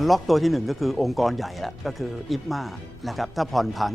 อันล็อกตัวที่หนึ่งก็คือองค์กรใหญ่ละก็คืออิฟมานะครับถ้าผ่อนผัน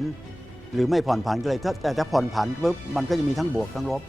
หรือไม่ผ่อนผันก็เลยถ้าแต่ถ้าผ่อนผันปุ๊บมันก็จะมีทั้งบวกทั้งลบ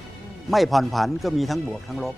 ไม่ผ่อนผันก็มีทั้งบวกทั้งลบ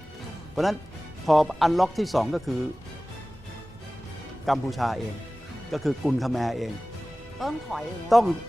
เพราะฉะนั้นพออันล็อกที่ 2 ก็คือกัมพูชาเอง ก็คือกุนคาแมร์เอง ต้องถอยอย่างเงี้ยต้องเหร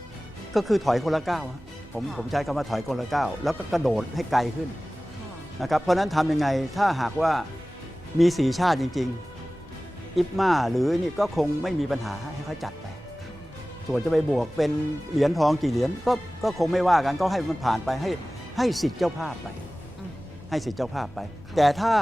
ก็คือถอยคนละก้าวฮะผมค่ะผมใช้คำว่าถอยคนละก้าวแล้วก็กระโดดให้ไกลขึ้นค่ะนะครับเพราะฉะนั้นทำยังไงถ้าหากว่ามีสีชาติจริง ๆ อิฟมาหรือนี่ก็คงไม่มีปัญหาให้เขาจัดไป ส่วนจะไปบวกเป็นเหรียญทองกี่เหรียญก็ก็คงไม่ว่ากันก็ให้มันผ่านไปให้ให้สิทธิ์เจ้าภาพไป อืม ให้สิทธิ์เจ้าภาพไปค่ะแต่ถ้า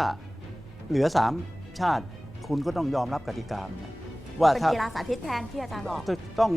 เหลือสามชาติคุณก็ต้องยอมรับกติกาเหมือนกันว่าเป็นถ้า กีฬาสาธิตแทนที่อาจารย์บอก ต้อง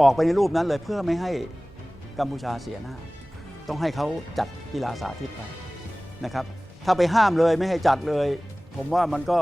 ออกไปในรูปนั้นเลยเพื่อไม่ให้กัมพูชาเสียหน้า ต้องให้เขาจัดกีฬาสาธิตไปนะครับ ถ้าไปห้ามเลยไม่ให้จัดเลย ผมว่ามันก็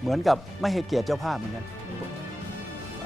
เหมือนกับไม่ให้เกียรติเจ้าภาพเหมือนกัน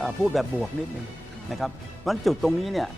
อ่าพูดแบบบวกนิดนึงนะครับเพราะฉะนั้นจุดตรงนี้เนี่ย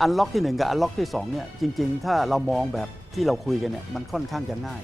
อันล็อกที่ 1 กับอันล็อกที่2เนี่ยจริง ๆ ถ้าเรามองแบบที่เราคุยกันเนี่ยมันค่อนข้างจะง่าย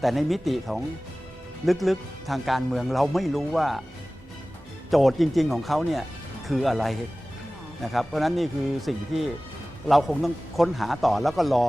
แต่ในมิติของลึกๆทางการเมืองเราไม่รู้ว่าโจทย์จริง ๆ ของเขาเนี่ยคืออะไรนะครับ เพราะฉะนั้นนี่คือสิ่งที่เราคงต้องค้นหาต่อแล้วก็รอ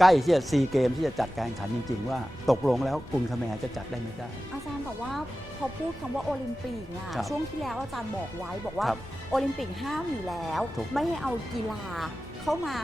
ใกล้ที่จะซีเกมที่จะจัดการแข่งขันจริง ๆ ว่าตกลงแล้วกรุงคาแมร์จะจัดได้ไม่ได้ อาจารย์แต่ว่าพอพูดคำว่าโอลิมปิกอะครับช่วงที่แล้วอาจารย์บอกไว้บอกว่าครับโอลิมปิกห้ามอยู่แล้ว ถูก ไม่ให้เอากีฬาเข้ามา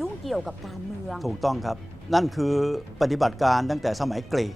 ยุ่งเกี่ยวกับการเมือง ถูกต้องครับ นั่นคือปฏิบัติการตั้งแต่สมัยกรีก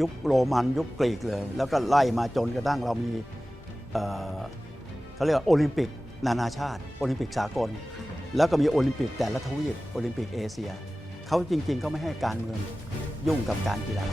ยุคโรมันยุคกรีกเลย แล้วก็ไล่มาจนกระทั่งเรามีเอ่อเขาเรียกว่าโอลิมปิกนานาชาติ โอลิมปิกสากล แล้วก็มีโอลิมปิกแต่ละทวีปโอลิมปิกเอเชีย เขาจริงๆเขาไม่ให้การเมืองยุ่งกับการกีฬา